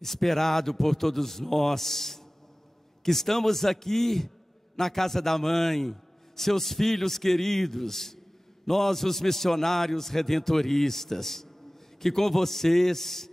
esperado por todos nós que estamos aqui na casa da mãe, seus filhos queridos, nós, os missionários redentoristas, que com vocês,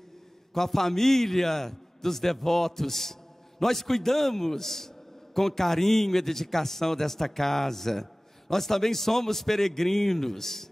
com a família dos devotos, nós cuidamos com carinho e dedicação desta casa. Nós também somos peregrinos,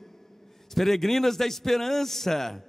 peregrinos da esperança,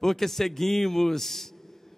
porque seguimos,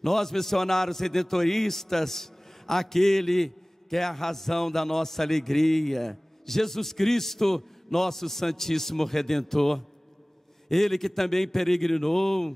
nós missionários redentoristas, aquele que é a razão da nossa alegria, Jesus Cristo, nosso Santíssimo Redentor. Ele que também peregrinou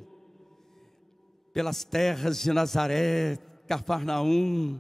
pelas terras de Nazaré, Cafarnaum,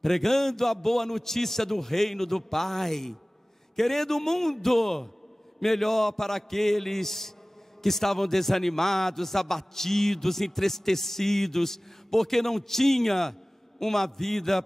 pregando a boa notícia do reino do Pai, querendo o um mundo melhor para aqueles que estavam desanimados, abatidos, entristecidos, porque não tinha uma vida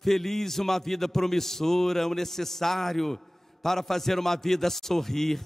feliz, uma vida promissora, o necessário para fazer uma vida sorrir.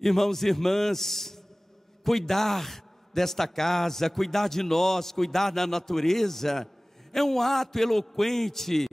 Irmãos e irmãs, cuidar desta casa, cuidar de nós, cuidar da natureza, é um ato eloquente,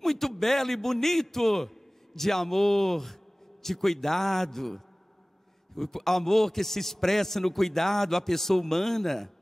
muito belo e bonito de amor, de cuidado. O amor que se expressa no cuidado à pessoa humana,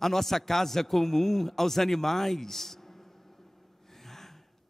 à nossa casa comum, aos animais.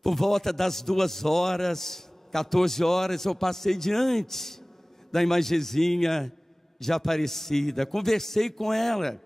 Por volta das duas horas, 14 horas, eu passei diante da imagenzinha já Aparecida, conversei com ela,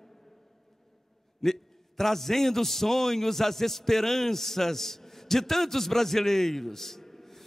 trazendo os sonhos, as esperanças de tantos brasileiros.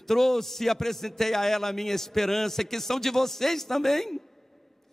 Trouxe e apresentei a ela a minha esperança, que são de vocês também.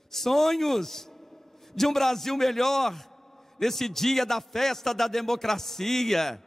Sonhos de um Brasil melhor, nesse dia da festa da democracia,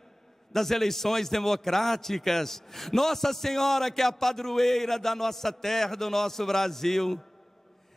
das eleições democráticas. Nossa Senhora, que é a padroeira da nossa terra, do nosso Brasil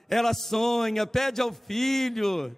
ela sonha, pede ao filho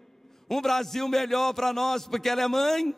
um Brasil melhor para nós, porque ela é mãe,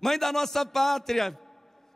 mãe da nossa pátria,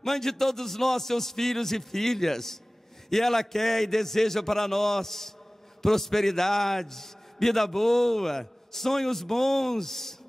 mãe de todos nós, seus filhos e filhas. E ela quer e deseja para nós prosperidade, vida boa, sonhos bons.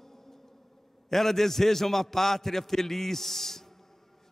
Ela deseja uma pátria feliz,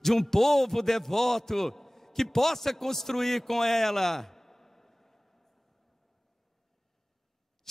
de um povo devoto que possa construir com ela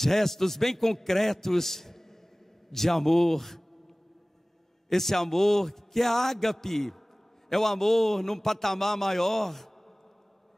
gestos bem concretos de amor. Esse amor que é ágape, é o amor num patamar maior,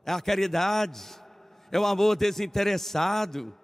é a caridade, é o amor desinteressado,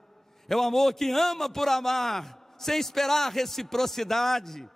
é o amor que ama por amar, sem esperar reciprocidade,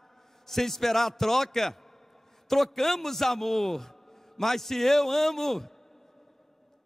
sem esperar troca. Trocamos amor, mas se eu amo,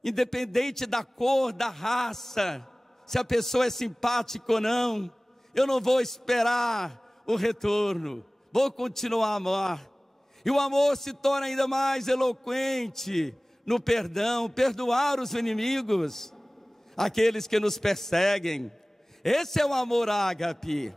independente da cor, da raça, se a pessoa é simpática ou não. Eu não vou esperar o retorno, vou continuar a amar. E o amor se torna ainda mais eloquente no perdão, perdoar os inimigos, aqueles que nos perseguem. Esse é o amor ágape,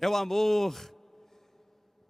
é o amor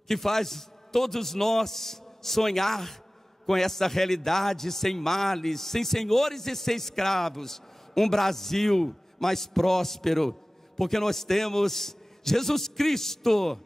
que faz todos nós sonhar com essa realidade sem males, sem senhores e sem escravos, um Brasil mais próspero, porque nós temos Jesus Cristo,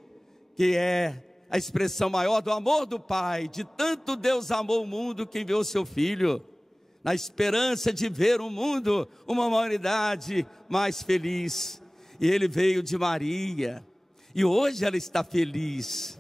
que é a expressão maior do amor do Pai, de tanto Deus amou o mundo que enviou seu Filho, na esperança de ver um mundo, uma humanidade mais feliz. E ele veio de Maria, e hoje ela está feliz.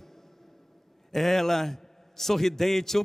Ela, sorridente,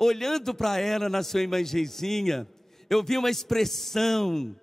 olhando para ela na sua imagenzinha, eu vi uma expressão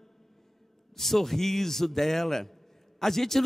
sorriso dela. A gente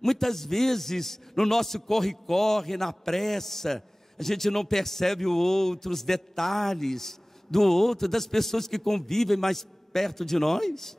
muitas vezes no nosso corre-corre, na pressa, a gente não percebe o outro, os detalhes do outro, das pessoas que convivem mais perto de nós.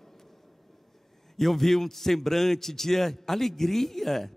E eu vi um semblante de alegria.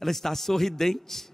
Ela está sorridente.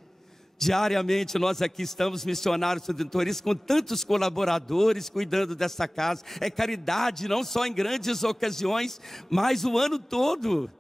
Diariamente nós aqui estamos missionários redentoristas com tantos colaboradores cuidando dessa casa. É caridade não só em grandes ocasiões, mas o ano todo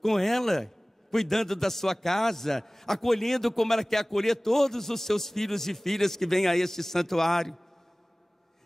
com ela, cuidando da sua casa, acolhendo como ela quer acolher todos os seus filhos e filhas que vêm a este santuário.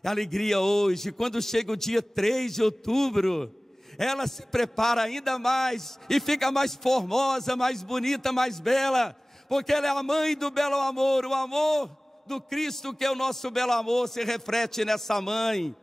Alegria hoje, quando chega o dia 3 de outubro, ela se prepara ainda mais e fica mais formosa, mais bonita, mais bela porque ela é a mãe do belo amor, o amor do Cristo, que é o nosso belo amor, se reflete nessa mãe,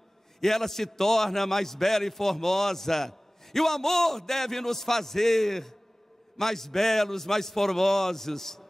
e ela se torna mais bela e formosa. E o amor deve nos fazer mais belos, mais formosos.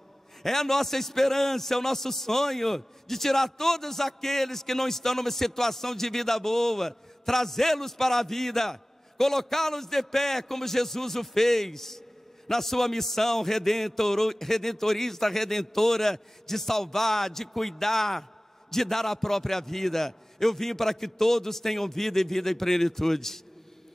É a nossa esperança, é o nosso sonho de tirar todos aqueles que não estão numa situação de vida boa, trazê-los para a vida, colocá-los de pé, como Jesus o fez, na sua missão redentor, redentorista, redentora, de salvar, de cuidar, de dar a própria vida. Eu vim para que todos tenham vida e vida em plenitude.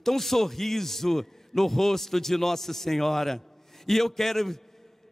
Então, um sorriso no rosto de Nossa Senhora. E eu quero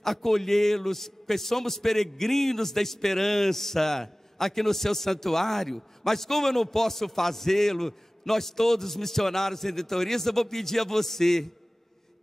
acolhê-los, porque somos peregrinos da esperança aqui no seu santuário. Mas como eu não posso fazê-lo, nós todos missionários redetoristas, eu vou pedir a você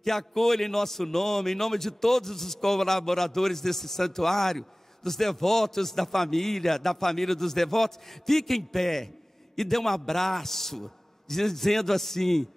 que acolha em nosso nome, em nome de todos os colaboradores desse santuário, dos devotos da família, da família dos devotos, fique em pé e dê um abraço, dizendo assim: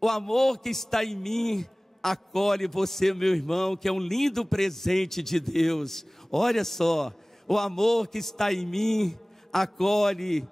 o amor que está em mim acolhe você, meu irmão, que é um lindo presente de Deus. Olha só, o amor que está em mim acolhe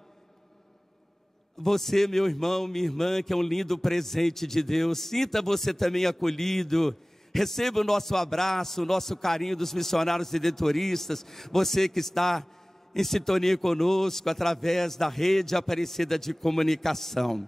você, meu irmão, minha irmã, que é um lindo presente de Deus. Sinta você também acolhido. Receba o nosso abraço, o nosso carinho dos missionários redentoristas. Você que está em sintonia conosco através da rede Aparecida de Comunicação.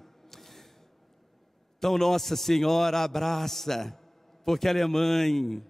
Então, Nossa Senhora abraça, porque ela é mãe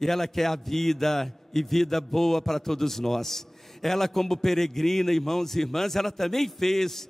e ela quer a vida e vida boa para todos nós. Ela, como peregrina, irmãos e irmãs, ela também fez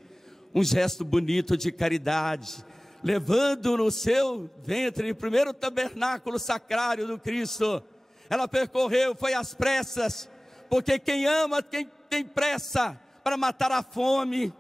um gesto bonito de caridade, levando no seu ventre o primeiro tabernáculo sacrário do Cristo. Ela percorreu, foi às pressas, porque quem ama, quem tem pressa para matar a fome,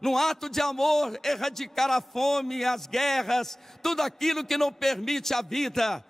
num ato de amor, erradicar a fome, as guerras, tudo aquilo que não permite a vida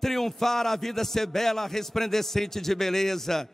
triunfar, a vida ser bela, resplandecente de beleza.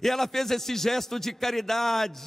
E ela fez esse gesto de caridade.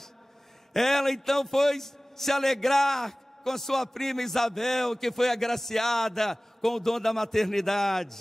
Ela então foi se alegrar com sua prima Isabel, que foi agraciada com o dom da maternidade.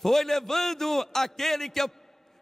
Foi levando aquele que é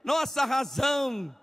nossa razão,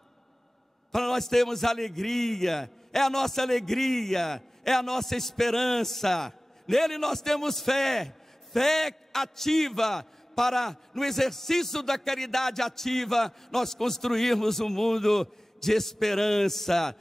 para nós termos alegria, é a nossa alegria, é a nossa esperança. Nele nós temos fé, fé ativa para no exercício da caridade ativa nós construirmos um mundo de esperança.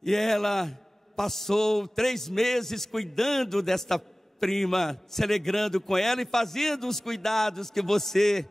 E ela passou três meses cuidando desta prima, se alegrando com ela e fazendo os cuidados que você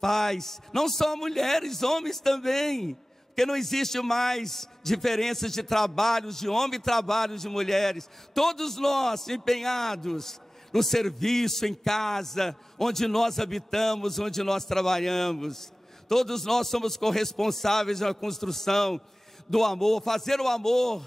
faz. Não só mulheres, homens também porque não existe mais diferenças de trabalhos de homem e trabalhos de mulheres. Todos nós empenhados no serviço em casa, onde nós habitamos, onde nós trabalhamos. Todos nós somos corresponsáveis na construção do amor, fazer o amor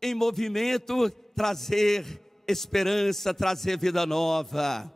em movimento, trazer esperança, trazer vida nova.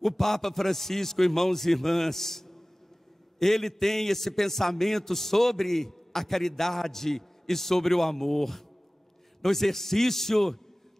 O Papa Francisco, irmãos e irmãs, ele tem esse pensamento sobre a caridade e sobre o amor. No exercício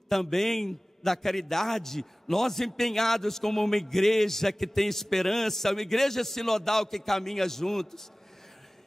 também da caridade, nós empenhados como uma igreja que tem esperança, uma igreja sinodal que caminha juntos.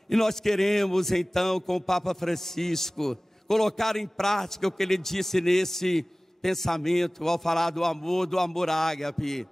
E nós queremos então, com o Papa Francisco, colocar em prática o que ele disse nesse pensamento ao falar do amor, do amor ágape.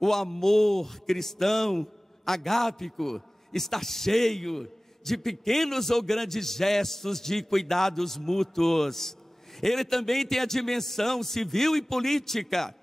O amor cristão agápico está cheio de pequenos ou grandes gestos de cuidados mútuos. Ele também tem a dimensão civil e política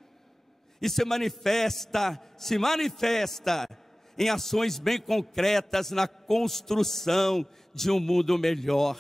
e se manifesta, se manifesta em ações bem concretas na construção de um mundo melhor.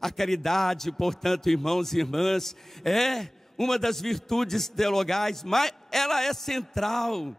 A caridade, portanto, irmãos e irmãs, é uma das virtudes teologais, mas ela é central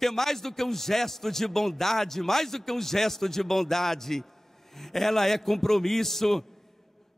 porque mais do que um gesto de bondade, mais do que um gesto de bondade, ela é compromisso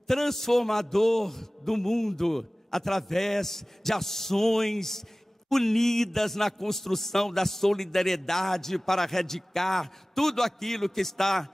transformador do mundo através de ações unidas na construção da solidariedade para erradicar tudo aquilo que está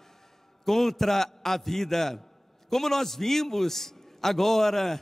contra a vida. Como nós vimos agora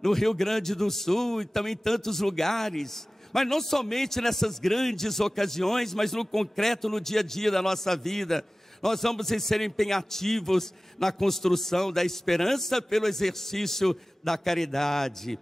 no Rio Grande do Sul e também em tantos lugares, mas não somente nessas grandes ocasiões, mas no concreto, no dia a dia da nossa vida. Nós vamos ser empenhativos na construção da esperança pelo exercício da caridade.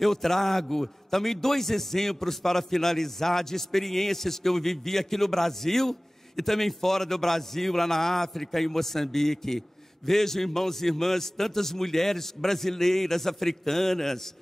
Eu trago também dois exemplos para finalizar de experiências que eu vivi aqui no Brasil e também fora do Brasil, lá na África e Moçambique. Vejo, irmãos e irmãs, tantas mulheres brasileiras, africanas,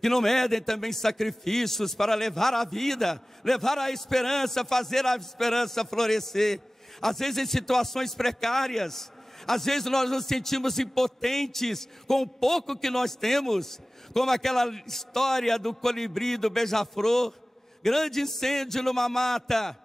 que não medem também sacrifícios para levar a vida, levar a esperança, fazer a esperança florescer. Às vezes em situações precárias, às vezes nós nos sentimos impotentes com o pouco que nós temos, como aquela história do colibri, do beija-flor, grande incêndio numa mata,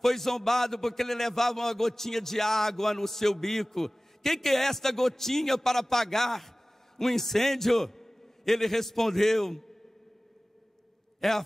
foi zombado porque ele levava uma gotinha de água no seu bico. Quem que é esta gotinha para apagar um incêndio? Ele respondeu: É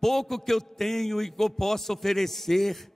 pouco que eu tenho e que eu posso oferecer,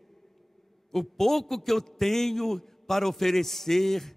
o pouco que eu tenho para oferecer,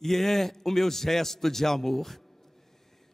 e é o meu gesto de amor.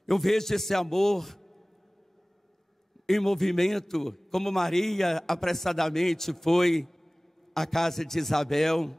Eu vejo esse amor em movimento, como Maria apressadamente foi à casa de Isabel,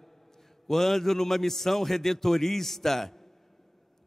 quando numa missão redentorista,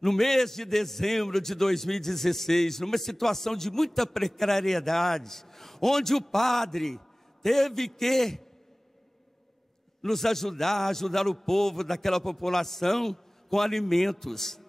no mês de dezembro de 2016, numa situação de muita precariedade, onde o padre teve que nos ajudar, ajudar o povo daquela população com alimentos.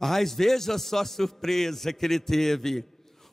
Mas veja só a surpresa que ele teve.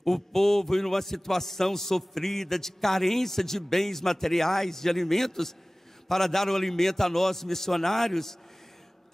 O povo em uma situação sofrida de carência de bens materiais, de alimentos, para dar o alimento a nós missionários.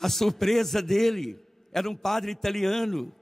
A surpresa dele era um padre italiano.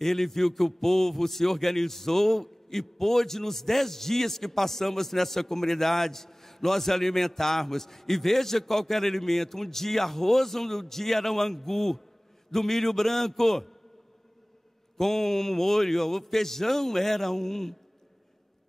Ele viu que o povo se organizou e pôde, nos dez dias que passamos nessa comunidade, nós alimentarmos. E veja qual era o alimento: um dia arroz, um dia era um angu, do milho branco, com um molho. O feijão era um,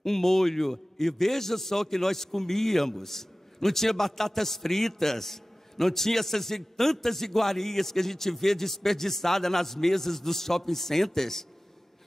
um molho. E veja só o que nós comíamos: não tinha batatas fritas não tinha essas tantas iguarias que a gente vê desperdiçada nas mesas dos shopping centers,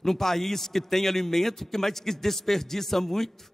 num país que tem alimento, que mais que desperdiça muito,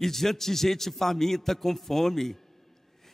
e diante de gente faminta com fome,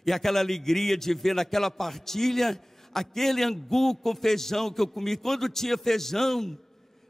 e aquela alegria de ver naquela partilha aquele angu com feijão que eu comi, quando tinha feijão,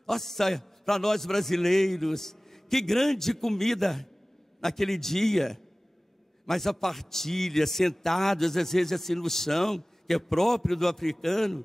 nossa, para nós brasileiros, que grande comida naquele dia mas a partilha, sentados às vezes assim no chão, que é próprio do africano,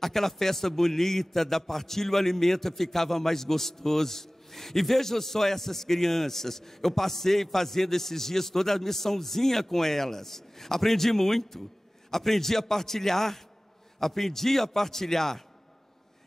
aquela festa bonita da partilha, o alimento ficava mais gostoso. E vejam só essas crianças. Eu passei fazendo esses dias toda a missãozinha com elas. Aprendi muito. Aprendi a partilhar. Aprendi a partilhar.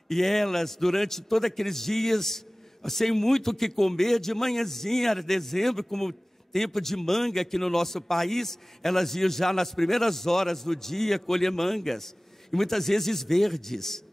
E elas, durante todos aqueles dias, sem muito o que comer, de manhãzinha, era dezembro, como tempo de manga aqui no nosso país, elas iam já nas primeiras horas do dia colher mangas, e muitas vezes verdes.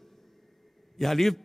E ali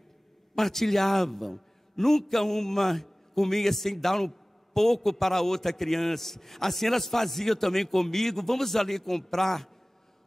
partilhavam. Nunca uma comia sem dar um pouco para outra criança. Assim elas faziam também comigo. Vamos ali comprar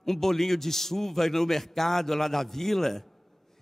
um bolinho de chuva no mercado lá da vila.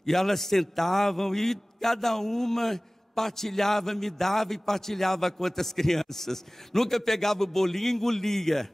E elas sentavam e cada uma partilhava, me dava e partilhava com outras crianças. Nunca pegava o bolinho e engolia.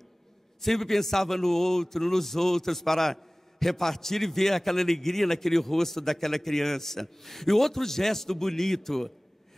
Sempre pensava no outro, nos outros, para repartir e ver aquela alegria naquele rosto daquela criança. E outro gesto bonito,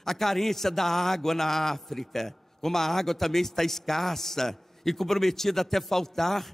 a carência da água na África. Como a água também está escassa e comprometida até faltar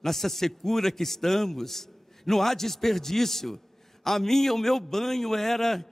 nessa secura que estamos. Não há desperdício. A minha, o meu banho era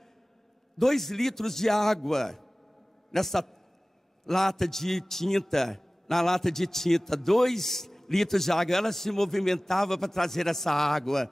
dois litros de água nessa lata de tinta, na lata de tinta, dois litros de água. Ela se movimentava para trazer essa água.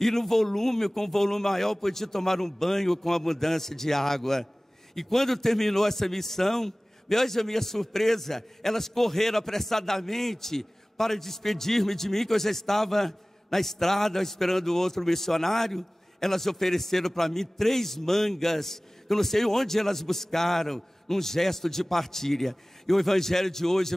E no volume, com volume maior, podia tomar um banho com abundância de água. E quando terminou essa missão, veja a minha surpresa, elas correram apressadamente para despedir-me de mim, que eu já estava na estrada esperando outro missionário elas ofereceram para mim três mangas, eu não sei onde elas buscaram, num gesto de partilha. E o Evangelho de hoje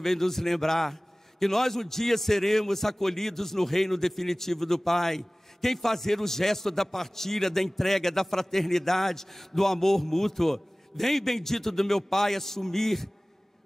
vem nos lembrar que nós um dia seremos acolhidos no reino definitivo do Pai. Quem fazer o gesto da partilha, da entrega, da fraternidade, do amor mútuo. Vem bendito do meu Pai assumir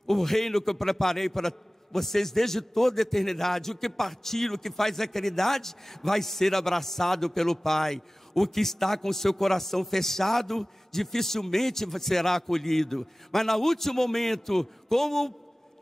o reino que eu preparei para vocês desde toda a eternidade. O que partir, o que faz a caridade, vai ser abraçado pelo Pai. O que está com seu coração fechado, dificilmente será acolhido. Mas no último momento, como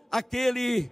aquele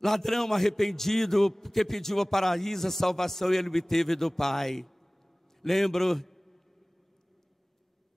ladrão arrependido, porque pediu a paraíso a salvação e ele obteve do Pai. Lembro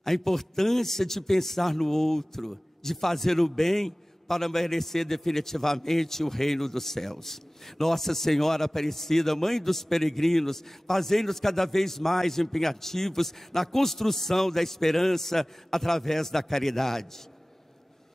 a importância de pensar no outro, de fazer o bem para merecer definitivamente o reino dos céus. Nossa Senhora Aparecida, Mãe dos peregrinos, fazendo-nos cada vez mais empenhativos na construção da esperança através da caridade.